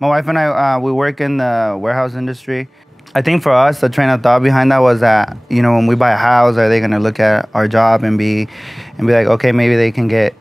My wife and I, uh, we work in the warehouse industry. I think for us, the train of thought behind that was that you know when we buy a house, are they going to look at our job and be and be like, okay, maybe they can get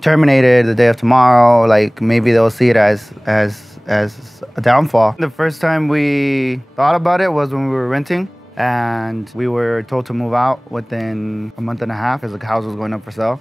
terminated the day of tomorrow. Like maybe they'll see it as as as a downfall. The first time we thought about it was when we were renting and we were told to move out within a month and a half because the house was going up for sale.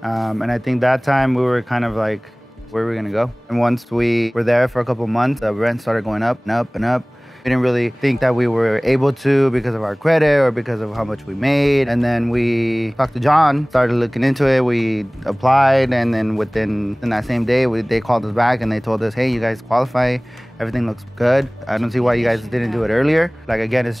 Um, and I think that time we were kind of like, where we gonna go? And once we were there for a couple months, the rent started going up and up and up. We didn't really think that we were able to because of our credit or because of how much we made. And then we talked to John, started looking into it. We applied, and then within in that same day, we, they called us back and they told us, "Hey, you guys qualify. Everything looks good. I don't see why you guys didn't do it earlier." Like again, it's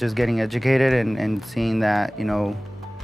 just getting educated and, and seeing that you know,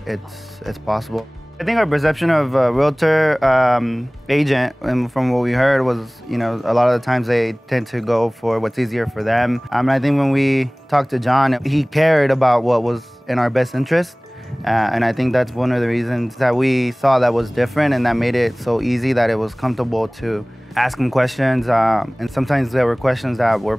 it's it's possible. I think our perception of a realtor um, agent, and from what we heard, was you know a lot of the times they tend to go for what's easier for them. Um, I think when we talked to John, he cared about what was in our best interest, uh, and I think that's one of the reasons that we saw that was different and that made it so easy that it was comfortable to ask him questions. Um, and sometimes there were questions that were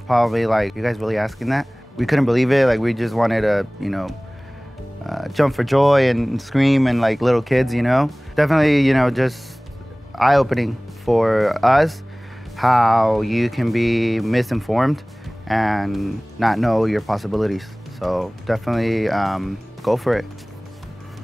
probably like, "You guys really asking that?" We couldn't believe it. Like we just wanted to, you know uh, jump for joy and scream and like little kids, you know. Definitely, you know, just eye opening for us how you can be misinformed and not know your possibilities. So definitely um, go for it.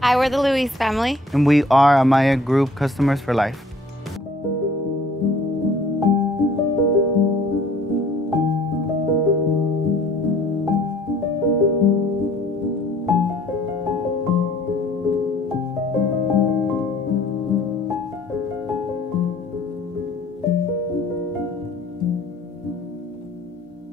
Hi, we're the Luis family. And we are Amaya Group customers for life.